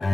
Why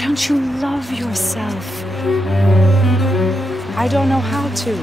don't you love yourself? I don't know how to.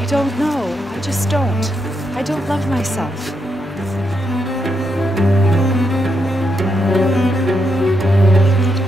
I don't know. I just don't. I don't love myself.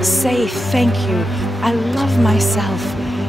Say thank you. I love myself.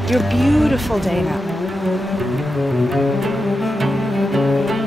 You're beautiful, Dana.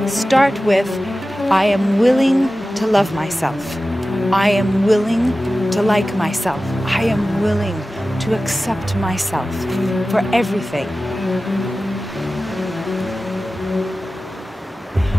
Start with I am willing to love myself. I am willing to like myself. I am willing to accept myself for everything.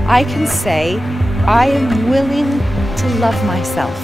I can say, I am willing to love myself.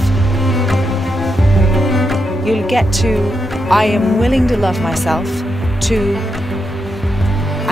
You'll get to, I am willing to love myself, to,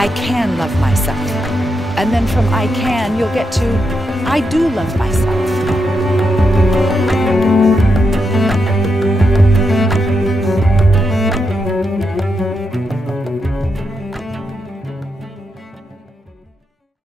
I can love myself. And then from I can, you'll get to, I do love myself.